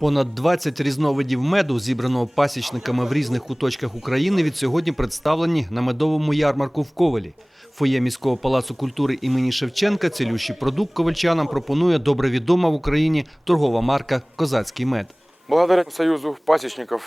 Понад 20 різновидів меду, зібраного пасічниками в різних куточках України, від сьогодні представлені на медовому ярмарку в Ковелі. Фоє міського палацу культури імені Шевченка цілющий продукт ковальчанам пропонує добре відома в Україні торгова марка Козацький мед. Благодаря Союзу пасечников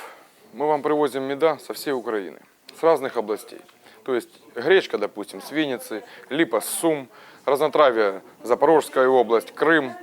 мы вам привозим меда со всей Украины, с разных областей. То есть гречка, допустим, с Винницы, липа с Сум, разнотравие Запорожская область, Крым.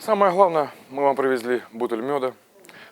Самое главное, мы вам привезли бутыль меда,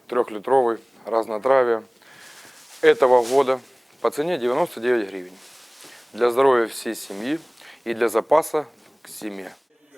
трехлитровый, разнотравие. Этого года по цене 99 гривен. Для здоровья всей семьи и для запаса к семье.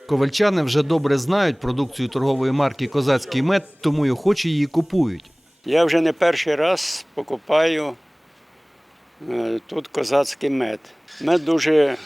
Ковальчани вже добре знають продукцію торгової марки Козацький мед, тому й охоче її купують. Я вже не перший раз покупаю е, тут козацький мед. Мед дуже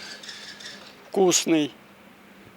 вкусний,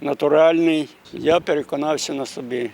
натуральний. Я переконався на собі,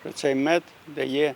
що цей мед дає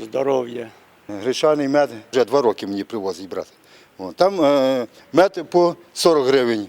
здоров'я. Гречаний мед вже два роки мені привозить брат. Там е, мед по 40 гривень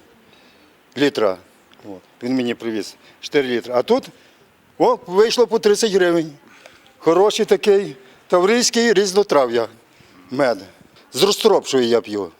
літра. Він мені привіз 4 літри. А тут о, вийшло по 30 гривень. Хороший такий таврійський різнотрав'я мед. З розтропшою я п'ю.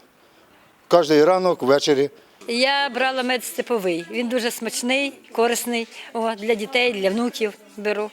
Кожний ранок, ввечері. Я брала мед степовий. Він дуже смачний, корисний. О, для дітей, для внуків беру,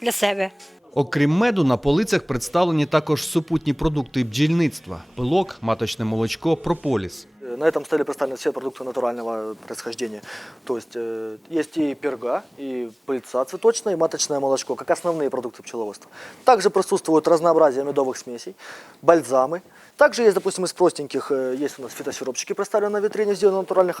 для себе. Окрім меду, на полицях представлені також супутні продукти бджільництва – пилок, маточне молочко, прополіс. На этом столе представлены все продукты натурального происхождения. То есть э, есть и перга, и пыльца цветочная, и маточное молочко, как основные продукты пчеловодства. Также присутствует разнообразие медовых смесей, бальзамы. Также есть, допустим, из простеньких, э, есть у нас фитосиропчики представлены на витрине, сделаны на натуральных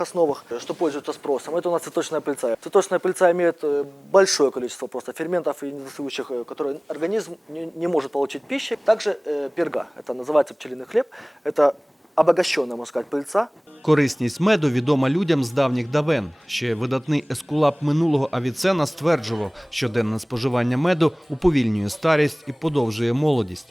основах, э, что пользуется спросом. Это у нас цветочная пыльца. Цветочная пыльца имеет э, большое количество просто ферментов и недостающих, э, которые организм не, не может получить пищи. Также э, перга, это называется пчелиный хлеб, это обогащенная, можно сказать, пыльца, Корисність меду відома людям з давніх давен. Ще видатний ескулап минулого Авіцена стверджував, що денне споживання меду уповільнює старість і подовжує молодість.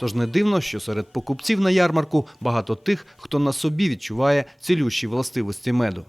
Тож не дивно, що серед покупців на ярмарку багато тих, хто на собі відчуває цілющі властивості меду.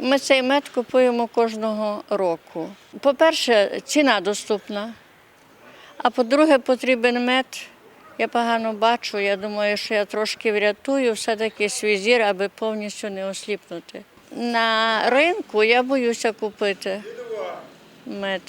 Ми цей мед купуємо кожного року. По-перше, ціна доступна. А по-друге, потрібен мед. Я погано бачу. Я думаю, що я трошки врятую все-таки свій зір, аби повністю не осліпнути. На ринку я боюся купити мед.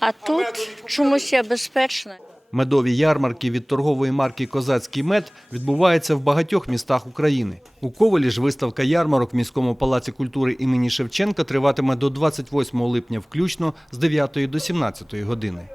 А тут чомусь я безпечна. Медові ярмарки від торгової марки Козацький мед відбуваються в багатьох містах України. У Ковелі ж виставка ярмарок в міському палаці культури імені Шевченка триватиме до 28 липня включно з 9 до 17 години.